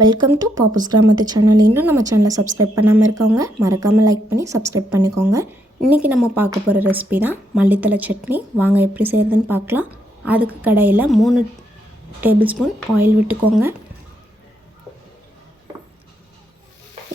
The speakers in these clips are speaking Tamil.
வெல்கம் டு பாப்புஸ் கிராமத்து சேனல் இன்னும் நம்ம சேனலை சப்ஸ்கிரைப் பண்ணாமல் இருக்கவங்க மறக்காமல் லைக் பண்ணி சப்ஸ்கிரைப் பண்ணிக்கோங்க. இன்றைக்கி நம்ம பார்க்க போகிற ரெசிபி தான் மல்லித்தலை சட்னி. வாங்க எப்படி செய்கிறதுன்னு பார்க்கலாம். அதுக்கு கடையில் மூணு டேபிள் ஸ்பூன் ஆயில் விட்டுக்கோங்க.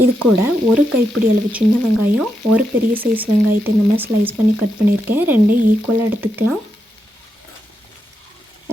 இது கூட ஒரு கைப்பிடி அளவு சின்ன வெங்காயம் ஒரு பெரிய சைஸ் வெங்காயத்தை இந்த மாதிரி ஸ்லைஸ் பண்ணி கட் பண்ணியிருக்கேன். ரெண்டையும் ஈக்குவலாக எடுத்துக்கலாம்.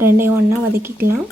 ரெண்டையும் ஒன்றா வதக்கிக்கலாம்.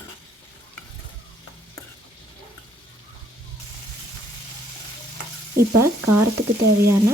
இப்போ காரத்துக்கு தேவையான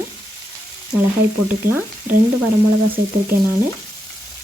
மிளகாய் போட்டுக்கலாம். ரெண்டு வரமிளகா சேர்த்துருக்கேன் நான்.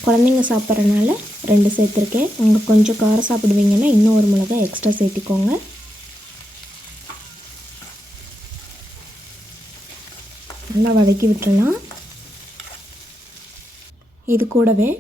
குழந்தைங்க சாப்பிட்றனால ரெண்டு சேர்த்துருக்கேன். உங்கள் கொஞ்சம் காரம் சாப்பிடுவீங்கன்னா இன்னும் ஒரு மிளகாய் எக்ஸ்ட்ரா சேர்த்திக்கோங்க. நல்லா வதக்கி விட்டுறலாம். இது கூடவே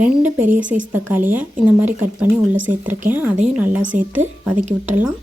ரெண்டு பெரிய சைஸ் தக்காளியை இந்த மாதிரி கட் பண்ணி உள்ளே சேர்த்துருக்கேன். அதையும் நல்லா சேர்த்து வதக்கி விட்டுடலாம்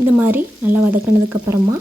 இந்த மாதிரி நல்லா வதக்கினதுக்கப்புறமா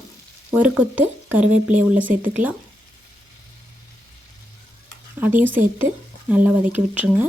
ஒரு கொத்து கருவேப்பிலையை உள்ளே சேர்த்துக்கலாம். அதையும் சேர்த்து நல்லா வதக்கி விட்டுருங்க.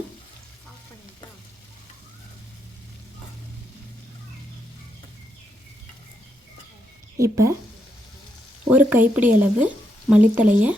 இப்போ ஒரு கைப்பிடி அளவு மல்லித்தலையை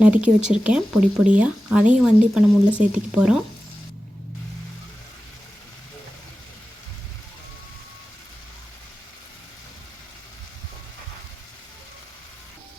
நறுக்கி வச்சுருக்கேன் பொடி பொடியாக அதையும் வந்து இப்போ நம்ம உள்ளே சேர்த்துக்க போகிறோம்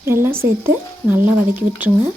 எல்லாம் சேர்த்து நல்லா வதக்கி விட்டுருங்க.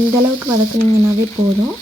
இந்தளவுக்கு அளவுக்கு போதும்.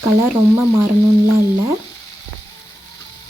கலர் ரொம்ப மாறணும்லாம் இல்லை.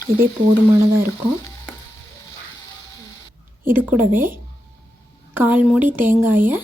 இதே போதுமானதாக இருக்கும். இது கூடவே கால் மூடி தேங்காயை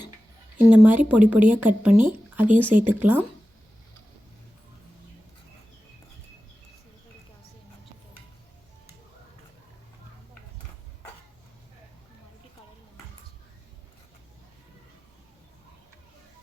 இந்த மாதிரி பொடி பொடியாக கட் பண்ணி அதையும் சேர்த்துக்கலாம்.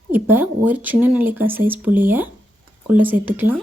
இப்போ ஒரு சின்ன நெல்லிக்காய் சைஸ் புளியை உள்ளே சேர்த்துக்கலாம்.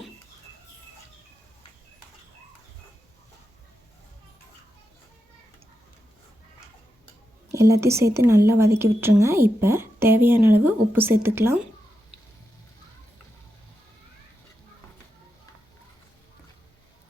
எல்லாத்தையும் சேர்த்து நல்லா வதக்கி விட்டுருங்க. இப்போ தேவையான அளவு உப்பு சேர்த்துக்கலாம்.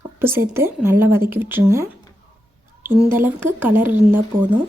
உப்பு சேர்த்து நல்லா வதக்கி விட்டுருங்க. இந்த அளவுக்கு கலர் இருந்தால் போதும்.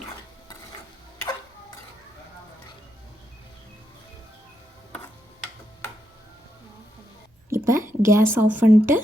இப்போ கேஸ் ஆஃப் பண்ணிட்டு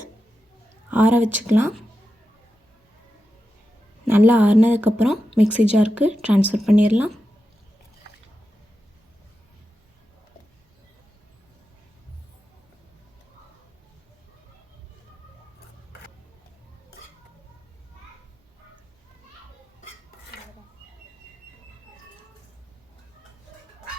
ஆற வச்சுக்கலாம். நல்லா ஆறினதுக்கப்புறம் மிக்ஸி ஜாருக்கு ட்ரான்ஸ்ஃபர் பண்ணிடலாம்.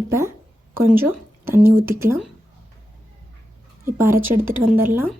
இப்போ கொஞ்சம் தண்ணி ஊற்றிக்கலாம் இப்போ அரைச்சி எடுத்துகிட்டு வந்துடலாம்.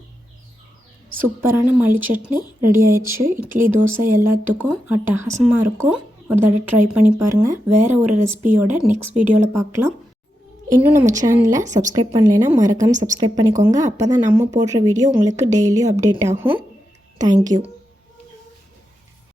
சூப்பரான மல்லி சட்னி ரெடி ஆயிடுச்சு. இட்லி தோசை எல்லாத்துக்கும் அட்டகாசமாக இருக்கும். ஒரு தடவை ட்ரை பண்ணி பாருங்கள் வேறு ஒரு ரெசிபியோட நெக்ஸ்ட் வீடியோவில் பார்க்கலாம். இன்னும் நம்ம சேனலில் சப்ஸ்கிரைப் பண்ணலைன்னா மறக்காமல் சப்ஸ்கிரைப் பண்ணிக்கோங்க. அப்போ தான் நம்ம போடுற வீடியோ உங்களுக்கு டெய்லியும் அப்டேட் ஆகும். தேங்க்யூ